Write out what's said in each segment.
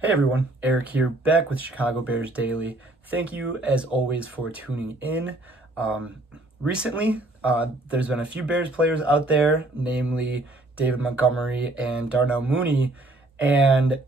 Hey everyone, Eric here, back with Chicago Bears Daily. Thank you, as always, for tuning in. Um, recently, uh, there's been a few Bears players out there, namely David Montgomery and Darnell Mooney, and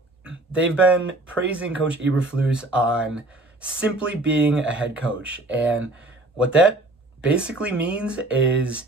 they've been praising Coach Eberflus on simply being a head coach. And what that basically means is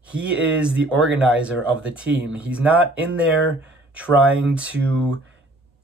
he is the organizer of the team. He's not in there trying to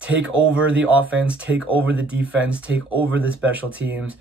take over the offense, take over the defense, take over the special teams.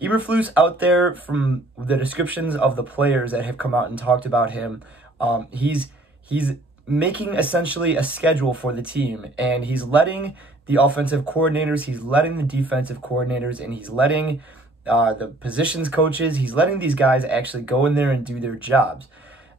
Eberflus out there from the descriptions of the players that have come out and talked about him. Um, he's he's making essentially a schedule for the team, and he's letting the offensive coordinators, he's letting the defensive coordinators, and he's letting uh, the positions coaches, he's letting these guys actually go in there and do their jobs.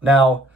Now,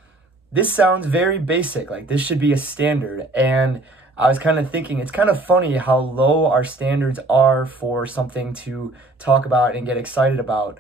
this sounds very basic, like this should be a standard, and I was kind of thinking it's kind of funny how low our standards are for something to talk about and get excited about.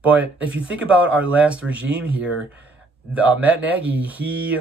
But if you think about our last regime here, uh, Matt Nagy, he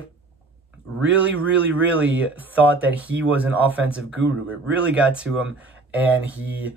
really, really, really thought that he was an offensive guru. It really got to him, and he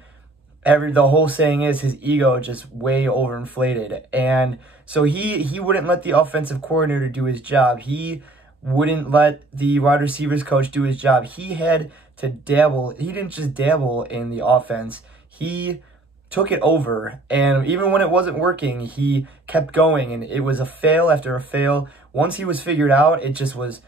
every the whole saying is his ego just way overinflated, and so he he wouldn't let the offensive coordinator do his job. He wouldn't let the wide receivers coach do his job. He had to dabble. He didn't just dabble in the offense. He took it over. And even when it wasn't working, he kept going. And it was a fail after a fail. Once he was figured out, it just was,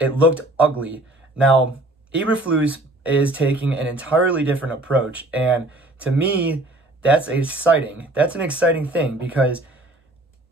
it looked ugly. Now, Eberflus is taking an entirely different approach. And to me, that's exciting. That's an exciting thing because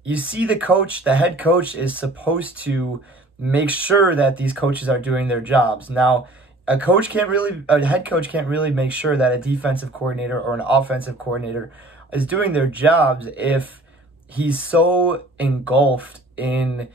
you see the coach, the head coach is supposed to make sure that these coaches are doing their jobs. Now, a coach can't really, a head coach can't really make sure that a defensive coordinator or an offensive coordinator is doing their jobs if he's so engulfed in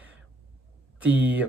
the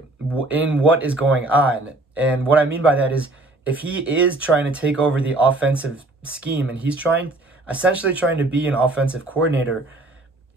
in what is going on. And what I mean by that is if he is trying to take over the offensive scheme and he's trying essentially trying to be an offensive coordinator,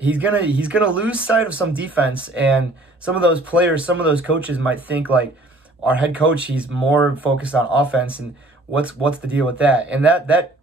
he's gonna he's gonna lose sight of some defense and some of those players some of those coaches might think like our head coach he's more focused on offense and what's what's the deal with that? And that that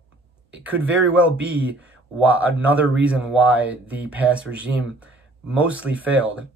could very well be why, another reason why the past regime mostly failed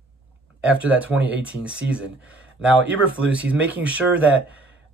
after that 2018 season. Now Eberflus he's making sure that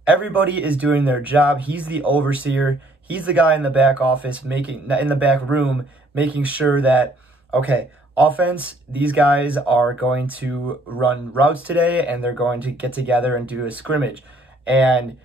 everybody is doing their job. He's the overseer. He's the guy in the back office making in the back room making sure that okay, offense, these guys are going to run routes today and they're going to get together and do a scrimmage. And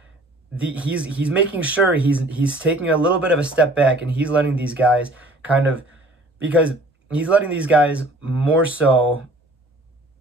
the, he's he's making sure he's he's taking a little bit of a step back and he's letting these guys kind of because he's letting these guys more so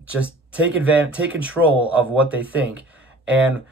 just take advantage take control of what they think and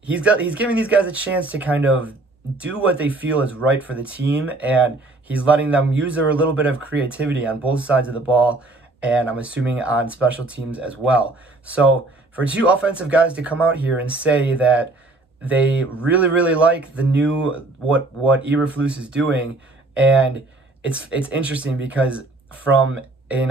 he's got he's giving these guys a chance to kind of do what they feel is right for the team and he's letting them use their little bit of creativity on both sides of the ball and I'm assuming on special teams as well. So for two offensive guys to come out here and say that they really really like the new what what Eberflus is doing and it's it's interesting because from an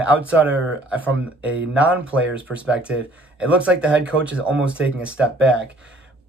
outsider from a non-player's perspective, it looks like the head coach is almost taking a step back.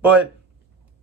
But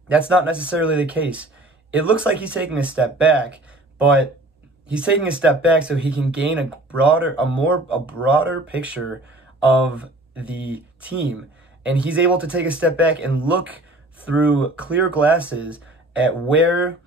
that's not necessarily the case. It looks like he's taking a step back, but he's taking a step back so he can gain a broader, a more, a broader picture of the team. And he's able to take a step back and look through clear glasses at where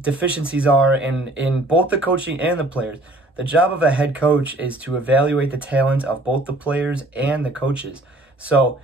deficiencies are in, in both the coaching and the players. The job of a head coach is to evaluate the talent of both the players and the coaches. So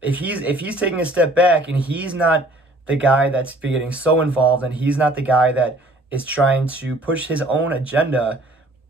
if he's if he's taking a step back and he's not the guy that's getting so involved and he's not the guy that is trying to push his own agenda,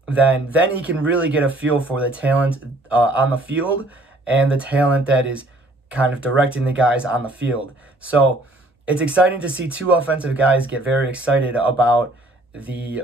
then then he can really get a feel for the talent uh, on the field and the talent that is kind of directing the guys on the field. So it's exciting to see two offensive guys get very excited about the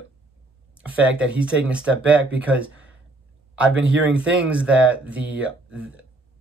fact that he's taking a step back because I've been hearing things that the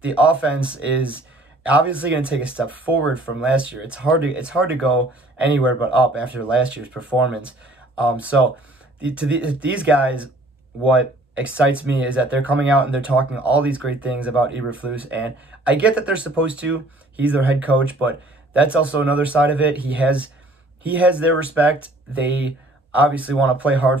the offense is obviously going to take a step forward from last year. It's hard to it's hard to go anywhere but up after last year's performance. Um, so the, to the, these guys, what excites me is that they're coming out and they're talking all these great things about Eberflus, and I get that they're supposed to. He's their head coach, but that's also another side of it. He has he has their respect. They obviously want to play hard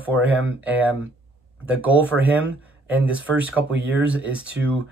for him, and the goal for him in this first couple years is to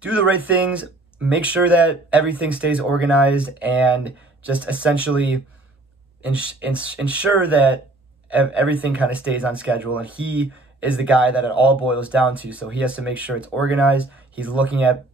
do the right things, make sure that everything stays organized, and just essentially ins- ins- ensure that everything kind of stays on schedule. And he is the guy that it all boils down to. So he has to make sure it's organized. He's looking at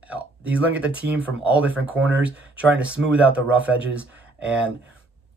he's looking at the team from all different corners, trying to smooth out the rough edges, and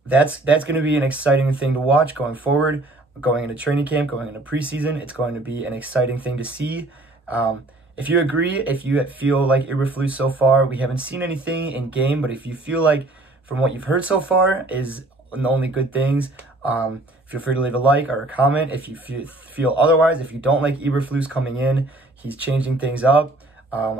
that's that's going to be an exciting thing to watch going forward. Going into training camp, going into preseason, it's going to be an exciting thing to see. Um, if you agree, if you feel like Eberflus so far, we haven't seen anything in game, but if you feel like from what you've heard so far is the only good things, um, feel free to leave a like or a comment. If you feel, feel otherwise, if you don't like Eberflus coming in, he's changing things up. Um,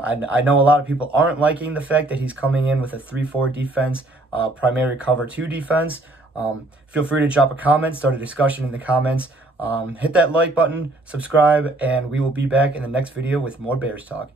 I, I know a lot of people aren't liking the fact that he's coming in with a 3-4 defense, uh, primary cover 2 defense. Um, feel free to drop a comment, start a discussion in the comments. Um, hit that like button, subscribe, and we will be back in the next video with more Bears talk.